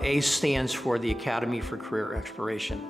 ACE stands for the Academy for Career Exploration.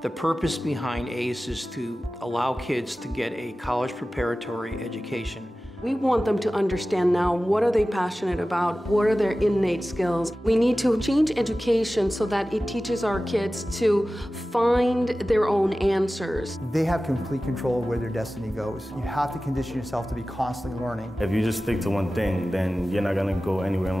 The purpose behind ACE is to allow kids to get a college preparatory education. We want them to understand now what are they passionate about, what are their innate skills. We need to change education so that it teaches our kids to find their own answers. They have complete control of where their destiny goes. You have to condition yourself to be constantly learning. If you just stick to one thing, then you're not gonna go anywhere in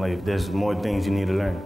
life. There's more things you need to learn.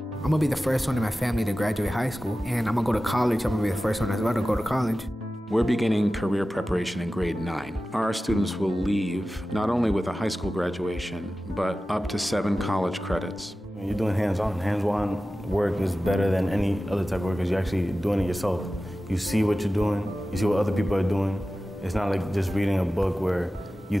I'm gonna be the first one in my family to graduate high school, and I'm gonna go to college. I'm gonna be the first one as well to go to college. We're beginning career preparation in grade 9. Our students will leave not only with a high school graduation, but up to seven college credits. You're doing hands-on, hands-on work is better than any other type of work because you're actually doing it yourself. You see what you're doing, you see what other people are doing. It's not like just reading a book where you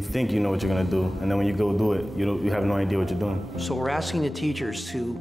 think you know what you're gonna do, and then when you go do it, you, don't, you have no idea what you're doing. So we're asking the teachers to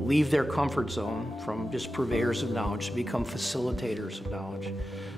leave their comfort zone from just purveyors of knowledge to become facilitators of knowledge.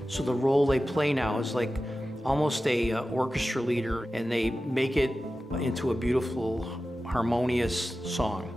So the role they play now is like almost a uh, orchestra leader and they make it into a beautiful, harmonious song.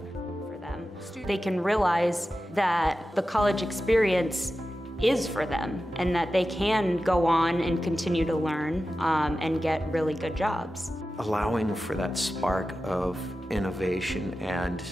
For them. They can realize that the college experience is for them and that they can go on and continue to learn um, and get really good jobs. Allowing for that spark of innovation and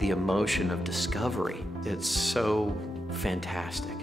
the emotion of discovery. It's so fantastic.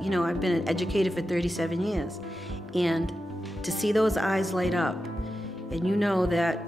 You know, I've been an educator for 37 years, and to see those eyes light up, and you know that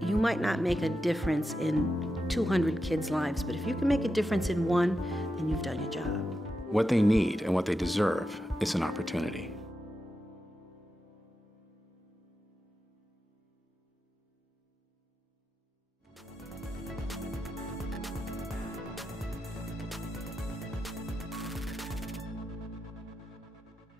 you might not make a difference in 200 kids' lives, but if you can make a difference in one, then you've done your job. What they need and what they deserve is an opportunity.